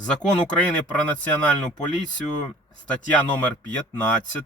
Закон України про національну поліцію, стаття номер 15.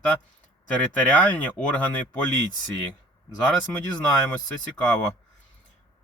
Територіальні органи поліції. Зараз ми дізнаємось, це цікаво.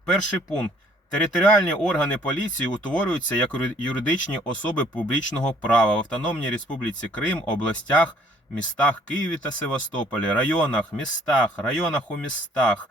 Перший пункт. Територіальні органи поліції утворюються як юридичні особи публічного права в Автономній Республіці Крим, областях, містах Києві та Севастополі, районах, містах, районах у містах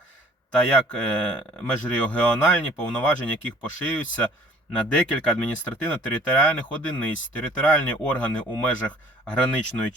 та як е, межрегіональні повноваження, яких поширюються на декілька адміністративно-територіальних одиниць, територіальні органи у межах граничної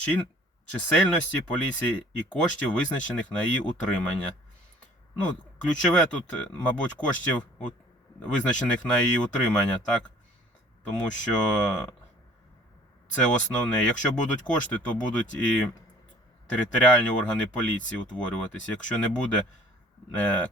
чисельності поліції і коштів, визначених на її утримання. Ну, ключове тут, е, мабуть, коштів, визначених на її утримання, так? Тому що це основне. Якщо будуть кошти, то будуть і територіальні органи поліції утворюватися. Якщо не буде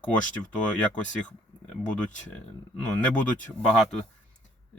коштів, то якось їх будуть, е, ну, не будуть багато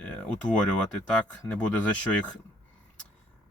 е, утворювати, так? Не буде за що їх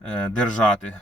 е, держати.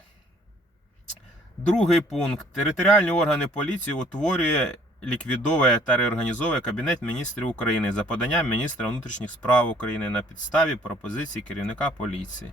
Другий пункт. Територіальні органи поліції утворює, ліквідовує та реорганізовує Кабінет міністрів України за поданням міністра внутрішніх справ України на підставі пропозицій керівника поліції.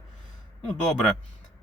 Ну, добре.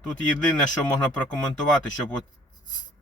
Тут єдине, що можна прокоментувати, щоб от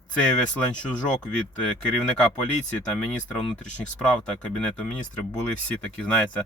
цей весь ланцюжок від е, керівника поліції та міністра внутрішніх справ та кабінету міністрів були всі такі, знаєте,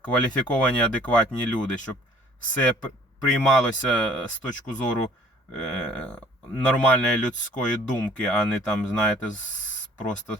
кваліфіковані, адекватні люди, щоб все приймалося з точки зору е, нормальної людської думки, а не там, знаєте, з, просто,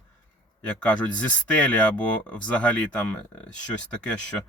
як кажуть, зі стелі або взагалі там е, щось таке, що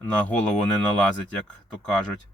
на голову не налазить, як то кажуть.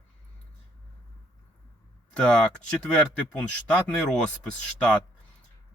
Так, четвертий пункт. Штатний розпис, штат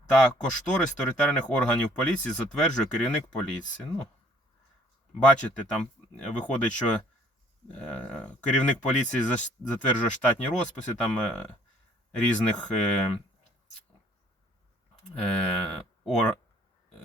та кошторис територіальних органів поліції затверджує керівник поліції. Ну, бачите, там виходить, що е, керівник поліції затверджує штатні розписи там е, різних е, е, ор, е,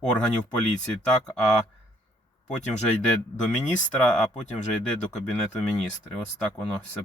органів поліції, так, а потім вже йде до міністра, а потім вже йде до кабінету міністрів. Ось так воно все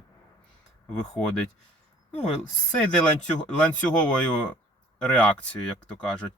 виходить. Ну, це йде ланцюг, ланцюговою реакцією, як то кажуть.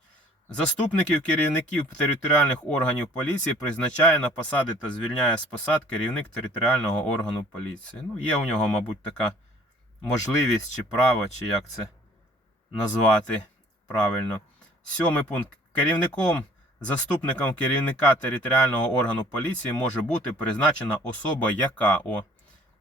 Заступників керівників територіальних органів поліції призначає на посади та звільняє з посад керівник територіального органу поліції. Ну, є у нього, мабуть, така можливість чи право, чи як це назвати правильно. Сьомий пункт. Керівником, заступником керівника територіального органу поліції може бути призначена особа, яка о,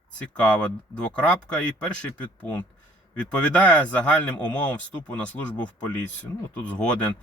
цікаво, двокрапка і перший підпункт. Відповідає загальним умовам вступу на службу в поліцію. Ну, тут згоден.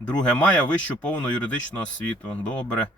Друге, має вищу повну юридичну освіту. Добре.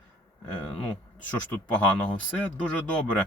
Е, ну, що ж тут поганого? Все дуже добре.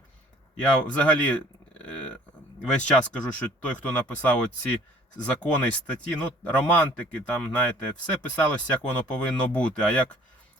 Я взагалі е, весь час кажу, що той, хто написав ці закони і статті, ну, романтики, там, знаєте, все писалось, як воно повинно бути. А як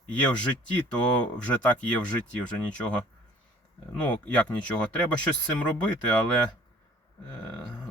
є в житті, то вже так є в житті, вже нічого. Ну, як нічого. Треба щось з цим робити, але, е,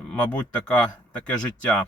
мабуть, така, таке життя.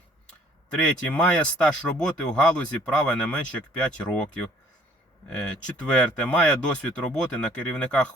Третій. Має стаж роботи у галузі права не менше як 5 років. Е, Четверте. Має досвід роботи на керівниках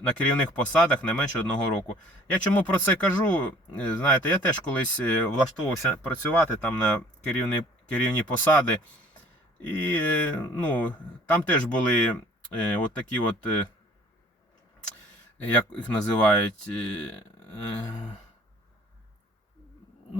на керівних посадах не менше одного року. Я чому про це кажу? Е, Знаєте, я теж колись е, влаштовувався працювати там на керівні, керівні посади. І ну, там теж були от такі от, як їх називають,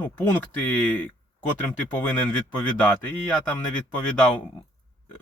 ну, пункти, котрим ти повинен відповідати. І я там не відповідав е,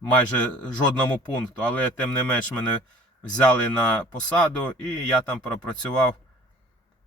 майже жодному пункту, але тим не менш мене взяли на посаду, і я там пропрацював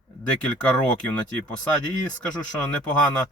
декілька років на тій посаді. І скажу, що непогано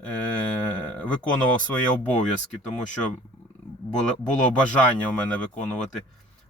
е, виконував свої обов'язки, тому що було, було бажання у мене виконувати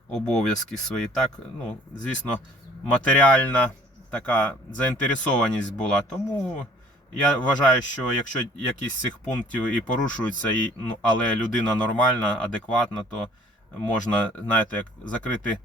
обов'язки свої. Так, ну, звісно, матеріальна така заінтересованість була. Тому я вважаю, що якщо якісь з цих пунктів і порушуються, і, ну, але людина нормальна, адекватна, то можна, знаєте, як закрити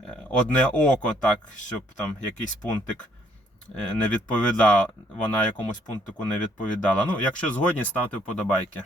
е, одне око, так, щоб там якийсь пунктик е, не відповідав, вона якомусь пунктику не відповідала. Ну, якщо згодні, ставте вподобайки.